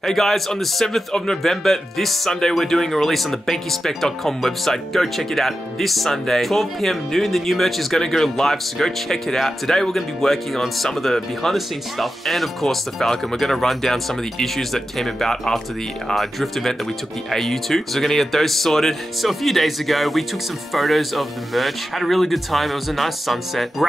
Hey guys, on the 7th of November, this Sunday, we're doing a release on the BenkiSpec.com website. Go check it out this Sunday. 12 p.m. noon, the new merch is going to go live, so go check it out. Today, we're going to be working on some of the behind the scenes stuff and, of course, the Falcon. We're going to run down some of the issues that came about after the uh, drift event that we took the AU to. So, we're going to get those sorted. So, a few days ago, we took some photos of the merch, had a really good time. It was a nice sunset. We're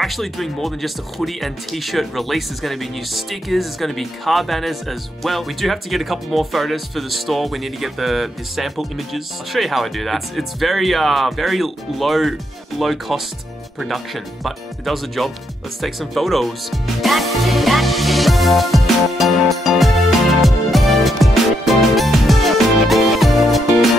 actually doing more than just a hoodie and t shirt release. There's going to be new stickers, there's going to be car banners as well. We do have to get a couple more photos for the store. We need to get the, the sample images. I'll show you how I do that. It's, it's very, uh, very low, low cost production, but it does the job. Let's take some photos.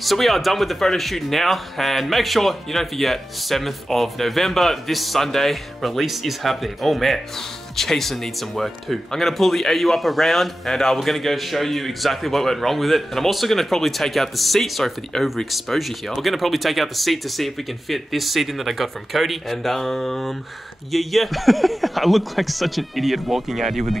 So we are done with the photo shoot now and make sure you don't forget 7th of November, this Sunday, release is happening. Oh man. Chaser needs some work too. I'm gonna pull the AU up around and uh, we're gonna go show you exactly what went wrong with it. And I'm also gonna probably take out the seat. Sorry for the overexposure here. We're gonna probably take out the seat to see if we can fit this seat in that I got from Cody. And um, yeah, yeah. I look like such an idiot walking out here with the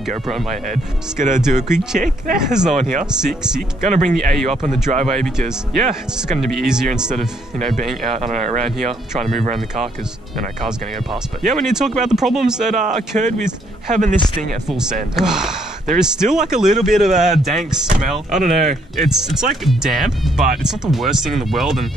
GoPro on my head. Just gonna do a quick check. There's no one here. Sick, sick. Gonna bring the AU up on the driveway because, yeah, it's just gonna be easier instead of, you know, being out, I don't know, around here, trying to move around the car because, you know, car's gonna go past. But yeah, we need to talk about the problems that uh, occurred with having this thing at full send. there is still like a little bit of a dank smell. I don't know. It's it's like damp, but it's not the worst thing in the world, and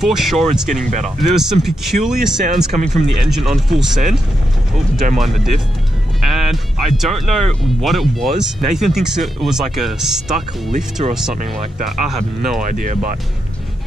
for sure it's getting better. There was some peculiar sounds coming from the engine on full send. Oh, don't mind the diff. And I don't know what it was. Nathan thinks it was like a stuck lifter or something like that. I have no idea, but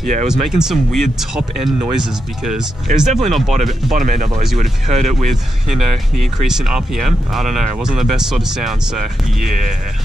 yeah, it was making some weird top end noises because it was definitely not bottom, bottom end, otherwise you would have heard it with, you know, the increase in RPM. I don't know, it wasn't the best sort of sound, so yeah.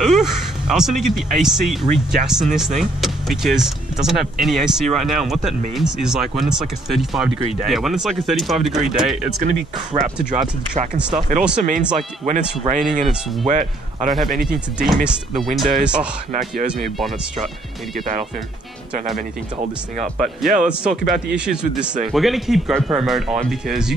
Oof. I also need to get the AC regassed in this thing because it doesn't have any AC right now. And what that means is like when it's like a 35 degree day. Yeah, when it's like a 35 degree day, it's gonna be crap to drive to the track and stuff. It also means like when it's raining and it's wet, I don't have anything to demist the windows. Oh, Naki owes me a bonnet strut. Need to get that off him don't have anything to hold this thing up. But yeah, let's talk about the issues with this thing. We're gonna keep GoPro mode on because you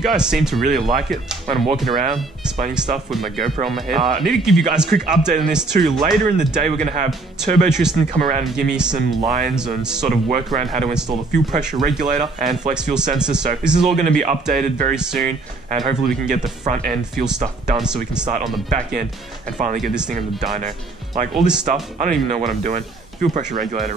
guys seem to really like it when I'm walking around explaining stuff with my GoPro on my head. Uh, I need to give you guys a quick update on this too. Later in the day, we're gonna have Turbo Tristan come around and give me some lines and sort of work around how to install the fuel pressure regulator and flex fuel sensor. So this is all gonna be updated very soon and hopefully we can get the front end fuel stuff done so we can start on the back end and finally get this thing on the dyno. Like all this stuff, I don't even know what I'm doing. Fuel pressure regulator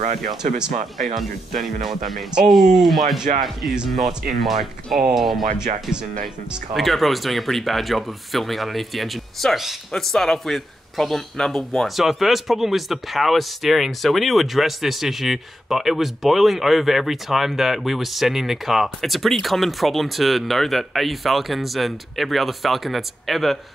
right here. Turbosmart 800. Don't even know what that means. Oh, oh my jack is not in my... Oh, my jack is in Nathan's car. The GoPro is doing a pretty bad job of filming underneath the engine. So, let's start off with problem number one. So our first problem was the power steering. So we need to address this issue, but it was boiling over every time that we were sending the car. It's a pretty common problem to know that AU Falcons and every other Falcon that's ever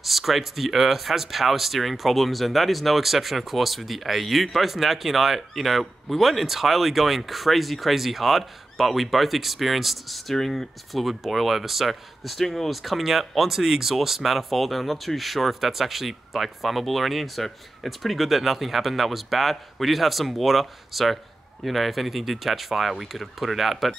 scraped the earth has power steering problems, and that is no exception, of course, with the AU. Both Naki and I, you know, we weren't entirely going crazy, crazy hard, but we both experienced steering fluid boil over. So the steering wheel was coming out onto the exhaust manifold, and I'm not too sure if that's actually like flammable or anything. So it's pretty good that nothing happened that was bad. We did have some water, so you know, if anything did catch fire, we could have put it out. But,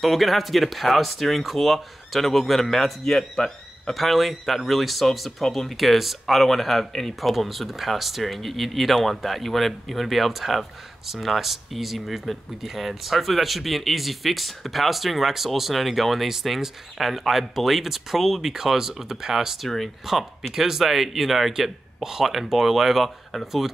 but we're gonna have to get a power steering cooler. Don't know where we're gonna mount it yet, but Apparently, that really solves the problem because I don't want to have any problems with the power steering. You, you, you, don't want that. You want to you want to be able to have some nice, easy movement with your hands. Hopefully, that should be an easy fix. The power steering racks are also known to go on these things, and I believe it's probably because of the power steering pump because they you know get hot and boil over and the fluid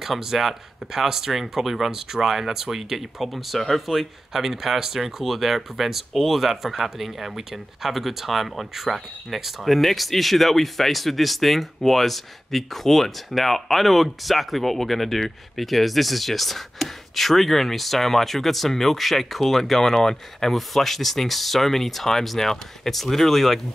comes out, the power steering probably runs dry and that's where you get your problem. So hopefully having the power steering cooler there it prevents all of that from happening and we can have a good time on track next time. The next issue that we faced with this thing was the coolant. Now I know exactly what we're gonna do because this is just triggering me so much. We've got some milkshake coolant going on and we've flushed this thing so many times now. It's literally like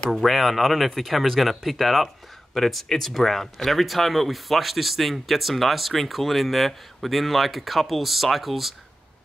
brown. I don't know if the camera's gonna pick that up, but it's it's brown. And every time we flush this thing, get some nice green coolant in there, within like a couple cycles,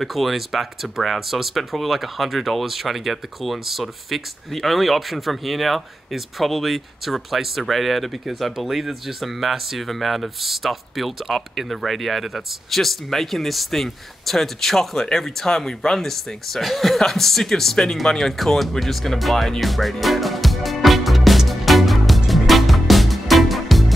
the coolant is back to brown. So I've spent probably like a $100 trying to get the coolant sort of fixed. The only option from here now is probably to replace the radiator because I believe there's just a massive amount of stuff built up in the radiator that's just making this thing turn to chocolate every time we run this thing. So I'm sick of spending money on coolant. We're just gonna buy a new radiator.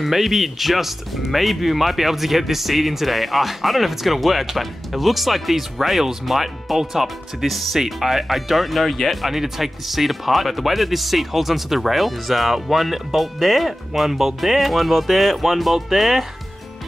So maybe, just maybe we might be able to get this seat in today. Uh, I don't know if it's gonna work, but it looks like these rails might bolt up to this seat. I, I don't know yet. I need to take this seat apart, but the way that this seat holds onto the rail is uh, one bolt there, one bolt there, one bolt there, one bolt there,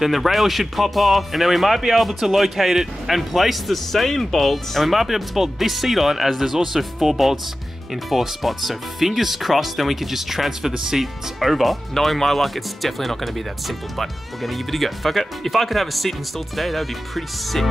then the rail should pop off and then we might be able to locate it and place the same bolts and we might be able to bolt this seat on as there's also four bolts in four spots. So fingers crossed, then we can just transfer the seats over. Knowing my luck, it's definitely not gonna be that simple, but we're gonna give it a go. If I could, if I could have a seat installed today, that would be pretty sick.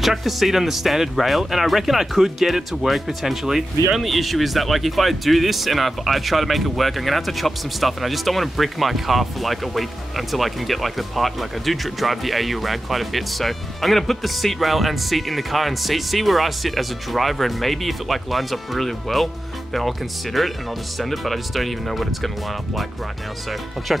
Chucked the seat on the standard rail and I reckon I could get it to work potentially. The only issue is that like if I do this and I, I try to make it work, I'm gonna have to chop some stuff and I just don't want to brick my car for like a week until I can get like the part. Like I do drive the AU around quite a bit. So I'm gonna put the seat rail and seat in the car and see, see where I sit as a driver and maybe if it like lines up really well, then I'll consider it and I'll just send it, but I just don't even know what it's gonna line up like right now. So I'll chuck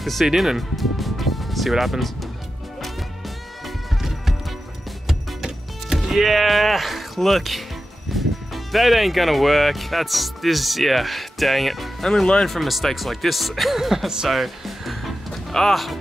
the seat in and see what happens. Yeah, look, that ain't gonna work. That's this, yeah, dang it. Only learn from mistakes like this. so, ah.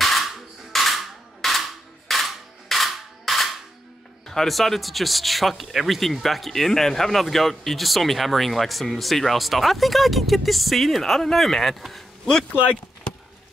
I decided to just chuck everything back in and have another go. You just saw me hammering like some seat rail stuff. I think I can get this seat in. I don't know, man. Look, like,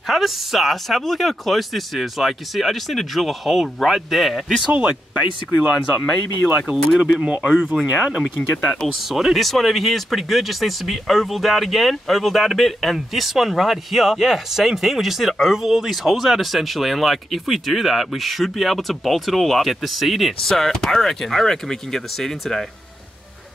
have a sus, have a look how close this is. Like, you see, I just need to drill a hole right there. This hole, like, basically lines up, maybe like a little bit more ovaling out, and we can get that all sorted. This one over here is pretty good, just needs to be ovaled out again, ovaled out a bit. And this one right here, yeah, same thing. We just need to oval all these holes out essentially. And like, if we do that, we should be able to bolt it all up, get the seat in. So I reckon, I reckon we can get the seat in today.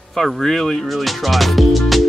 If I really, really try.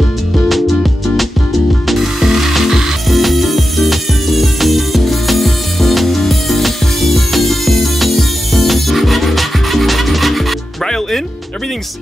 Everything's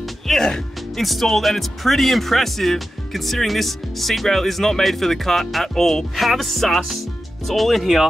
installed and it's pretty impressive considering this seat rail is not made for the car at all. Have a sus, it's all in here.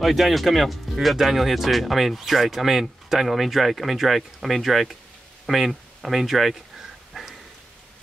Oh, Daniel, come here. We've got Daniel here too. I mean, Drake, I mean, Daniel, I mean, Drake, I mean, Drake, I mean, Drake, I mean, I mean, Drake.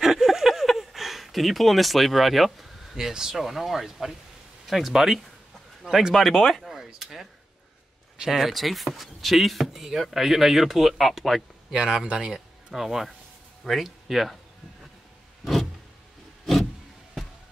Can you pull on this lever right here? Yeah, sure, no worries, buddy. Thanks, buddy. No Thanks, buddy boy. No worries, champ. Champ. Go, chief. Chief. There you go. Uh, you, no, you gotta pull it up, like. Yeah, no, I haven't done it yet. Oh, why? Ready? Yeah.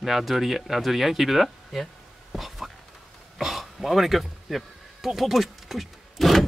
Now do it again. Now do it again. Keep it there. Yeah. Oh fuck. Oh, why won't it go? Yeah. Pull, pull, push, push.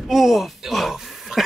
Oh, fuck. Oh, fuck.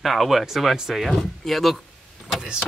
nah, it works. It works there, yeah? Yeah, look. Look at this.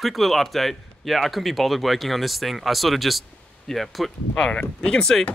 Quick little update yeah, I couldn't be bothered working on this thing. I sort of just, yeah, put, I don't know. You can see,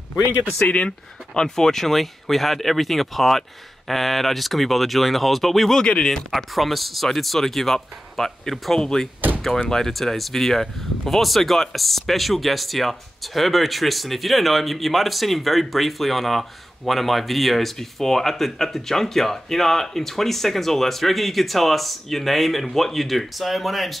we didn't get the seat in, unfortunately. We had everything apart and I just couldn't be bothered drilling the holes, but we will get it in, I promise. So I did sort of give up, but it'll probably go in later today's video. We've also got a special guest here, Turbo Tristan. If you don't know him, you, you might have seen him very briefly on our one of my videos before at the at the junkyard. In uh, in 20 seconds or less, do you reckon you could tell us your name and what you do? So my name's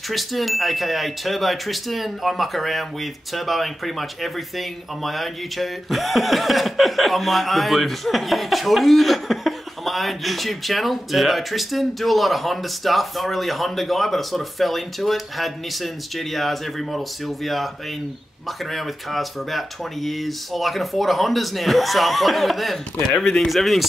Tristan, aka Turbo Tristan. I muck around with turboing pretty much everything on my own YouTube. on my own YouTube. on my own YouTube channel, Turbo yep. Tristan. Do a lot of Honda stuff. Not really a Honda guy, but I sort of fell into it. Had Nissans, GTRs, every model Silvia. Been mucking around with cars for about 20 years. All I can afford are Hondas now, so I'm playing with them. Yeah, everything's everything's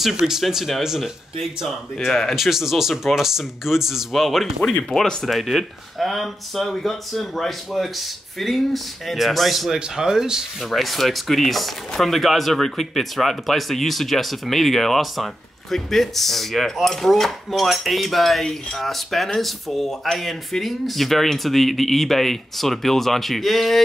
super expensive now, isn't it? Big time, big time. yeah, time. and Tristan's also brought us some goods as well. What have you What have you bought us today, dude? Um, so we got some Raceworks fittings and yes. some Raceworks hose. The Raceworks goodies from the guys over at Quick Bits, right? The place that you suggested for me to go last time quick bits. There we go. I brought my eBay uh, spanners for AN fittings. You're very into the, the eBay sort of builds, aren't you? Yeah,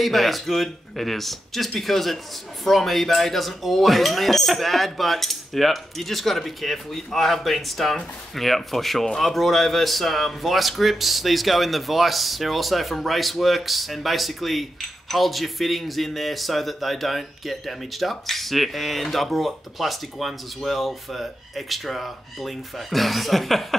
eBay's yeah, good. It is. Just because it's from eBay doesn't always mean it's bad, but yep. you just got to be careful. I have been stung. Yeah, for sure. I brought over some vice grips. These go in the vice. They're also from Raceworks, and basically holds your fittings in there so that they don't get damaged up. Sick. And I brought the plastic ones as well for extra bling factor, so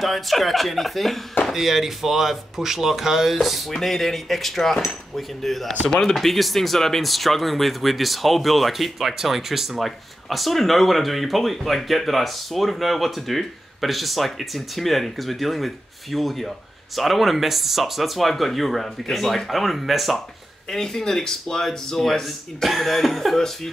don't scratch anything. E85 push lock hose. If we need any extra, we can do that. So one of the biggest things that I've been struggling with with this whole build, I keep like telling Tristan, like I sort of know what I'm doing. You probably like get that I sort of know what to do, but it's just like it's intimidating because we're dealing with fuel here. So I don't want to mess this up. So that's why I've got you around because Any- like I don't want to mess up. Anything that explodes is always Yes. intimidating the first few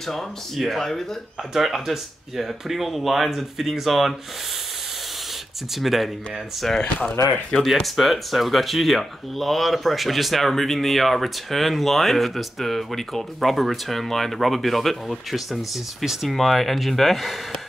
times you play with it. I don't. I just yeah, putting all the lines and fittings on. It's intimidating, man. So I don't know. You're the expert, so we got you here. A lot of pressure. We're just now removing the uh, return line, the, the, the what do you call it, the rubber return line, the rubber bit of it. Oh look, Tristan's he's fisting my engine bay.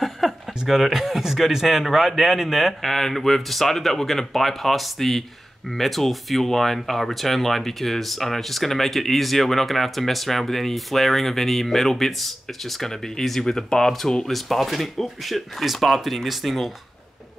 he's got it. He's got his hand right down in there, and we've decided that we're going to bypass the metal fuel line uh, return line because I don't know it's just going to make it easier. We're not going to have to mess around with any flaring of any metal bits. It's just going to be easy with the barb tool. This barb fitting. Oh shit! This barb fitting. This thing will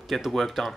get the work done.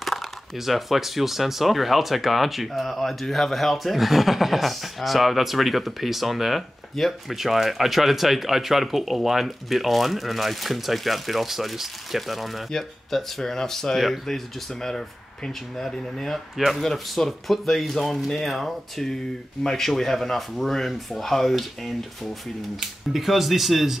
Here's our flex fuel sensor. You're a Haltech guy, aren't you? Uh, I do have a Haltech. yes. Uh, So that's already got the piece on there, yep. which I, I try to take, I try to put a line bit on and then I couldn't take that bit off, so I just kept that on there. Yep. That's fair enough. So Yep. these are just a matter of pinching that in and out. Yep. We've got to sort of put these on now to make sure we have enough room for hose and for fittings. Because this is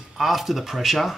after the pressure,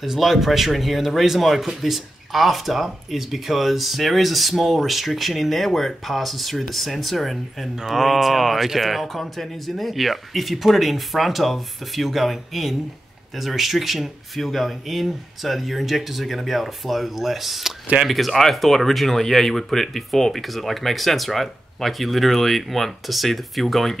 there's low pressure in here, and the reason why we put this after is because there is a small restriction in there where it passes through the sensor and, and reads how Oh, much okay. ethanol content is in there. Yep. If you put it in front of the fuel going in, there's a restriction fuel going in, so your injectors are going to be able to flow less. Damn, because I thought originally, yeah, you would put it before because it like makes sense, right? Like you literally want to see the fuel going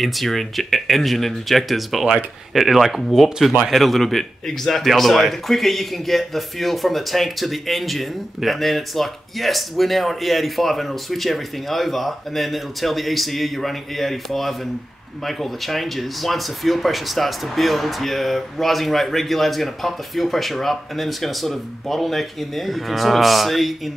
into your inje- engine and injectors, but like it, it like warped with my head a little bit. Exactly. The other so way. the quicker you can get the fuel from the tank to the engine, Yeah. and then it's like, yes, we're now on E85, and it'll switch everything over, and then it'll tell the ECU you're running E85 and make all the changes. Once the fuel pressure starts to build, your rising rate regulator is going to pump the fuel pressure up, and then it's going to sort of bottleneck in there. You can sort Ah. of see in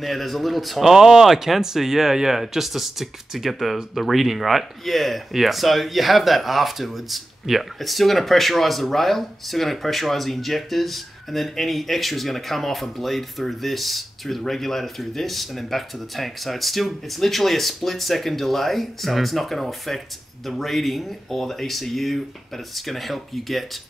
there. There's a little tiny. Oh, I can see. Yeah, yeah. Just to stick to get the the reading, right? Yeah. Yeah. So you have that afterwards. Yeah. It's still going to pressurize the rail, still going to pressurize the injectors, and then any extra is going to come off and bleed through this, through the regulator, through this, and then back to the tank. So it's still, it's literally a split second delay. So Mm-hmm. it's not going to affect the reading or the ECU, but it's going to help you get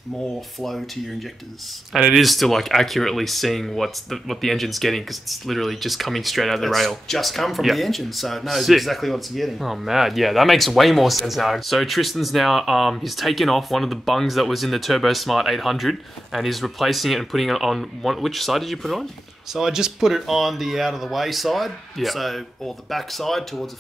more flow to your injectors. And it is still like accurately seeing what's the, what the engine's getting because it's literally just coming straight out of the rail. just come from Yeah. the engine, so it knows Sick. exactly what it's getting. Oh man, yeah, that makes way more sense now. So Tristan's now um he's taken off one of the bungs that was in the Turbosmart 800 and he's replacing it and putting it on one. Which side did you put it on? So I just put it on the out of the way side, Yeah. so or the back side towards the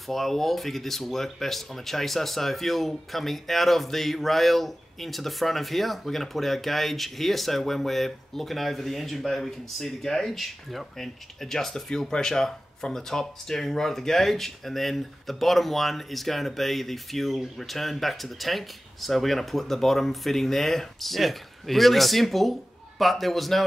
firewall. Figured this will work best on the chaser. So fuel coming out of the rail into the front of here. We're going to put our gauge here, so when we're looking over the engine bay, we can see the gauge Yep. and adjust the fuel pressure from the top steering right of the gauge. And then the bottom one is going to be the fuel return back to the tank. So we're going to put the bottom fitting there. Sick. Yeah, Easy really as. simple. But there was no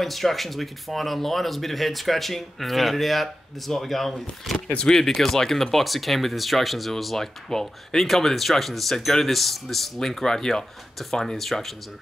instructions we could find online. It was a bit of head scratching. Figured it out. This is what we're going with. It's weird because like in the box it came with instructions. It was like, well, it didn't come with instructions. It said go to this this link right here to find the instructions and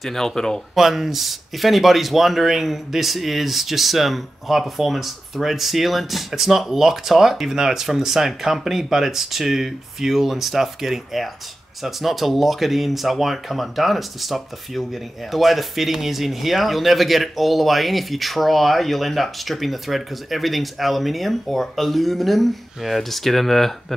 didn't help at all. Ones, if anybody's wondering, this is just some high performance thread sealant. It's not Loctite, even though it's from the same company, but it's to fuel and stuff getting out. So it's not to lock it in so it won't come undone, it's to stop the fuel getting out. The way the fitting is in here, you'll never get it all the way in. If you try, you'll end up stripping the thread because everything's aluminium or aluminum. Yeah, just get in the the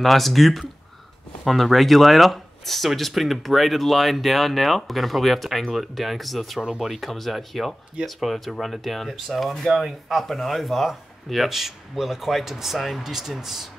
nice goop on the regulator. So we're just putting the braided line down now. We're gonna probably have to angle it down because the throttle body comes out here. Yep. So probably have to run it down. Yep, so I'm going up and over, Yep. which will equate to the same distance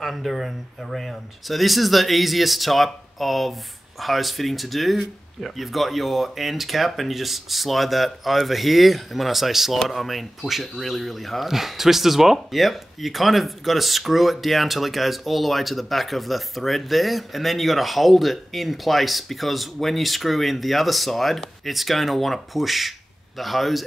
under and around. So this is the easiest type of hose fitting to do. Yep. You've got your end cap and you just slide that over here. And when I say slide, I mean push it really, really hard. Twist as well. Yep. You kind of got to screw it down till it goes all the way to the back of the thread there. And then you got to hold it in place because when you screw in the other side, it's going to want to push the hose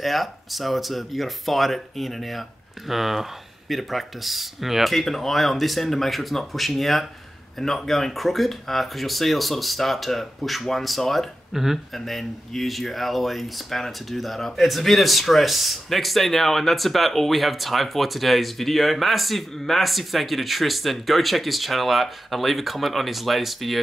out. So it's a you got to fight it in and out. Uh, Bit of practice. Yep. Keep an eye on this end to make sure it's not pushing out and not going crooked uh, because you'll see it'll sort of start to push one side Mm-hmm. and then use your alloy spanner to do that up. It's a bit of stress. Next day now, and that's about all we have time for today's video. Massive, massive thank you to Tristan. Go check his channel out and leave a comment on his latest video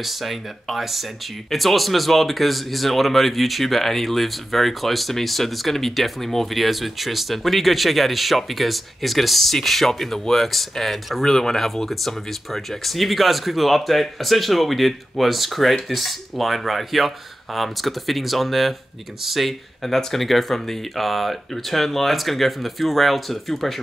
saying that I sent you. It's awesome as well because he's an automotive YouTuber and he lives very close to me, so there's going to be definitely more videos with Tristan. We need to go check out his shop because he's got a sick shop in the works and I really want to have a look at some of his projects. To give you guys a quick little update, essentially what we did was create this line right here. Um, it's got the fittings on there, you can see, and that's going to go from the uh, return line. It's going to go from the fuel rail to the fuel pressure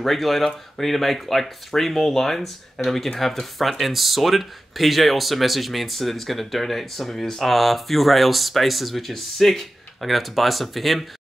regulator. We need to make like three more lines, and then we can have the front end sorted. PJ also messaged me and said that he's going to donate some of his uh, fuel rail spaces, which is sick. I'm gonna have to buy some for him.